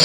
เธ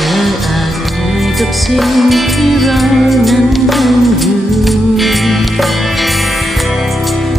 ออาจเหยกับสิ่งที่เรานั้นเป็นอยู่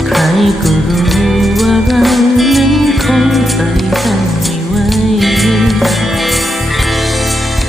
ใครก็รู้ว่าเรานั้นคงไปกันไม่ไหว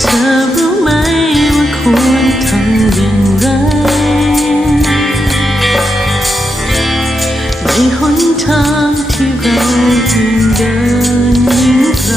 เธอรู้ ในหนทางที่เรายิ่งเดินยิ่งไกล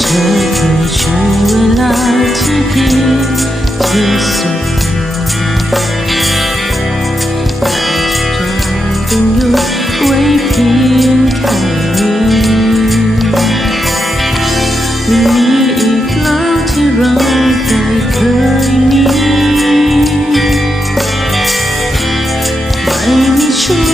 เธอเคยช่เวลาที่ดีที่สุดแต่จะต้องหยุดไว้เพียงแค่นี้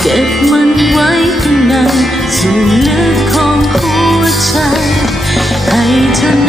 เก็บมันไว้ข้างในส่วนลึกของหัวใจให้เธอ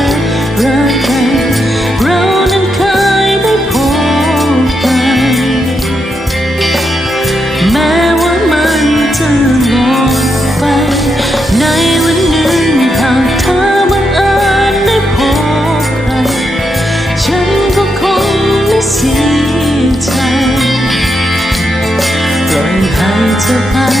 สบาย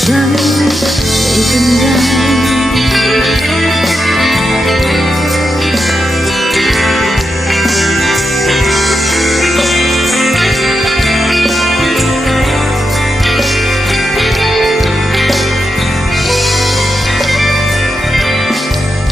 ฉันไม่เป็นไร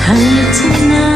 ให้เธอมา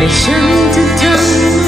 背上的疼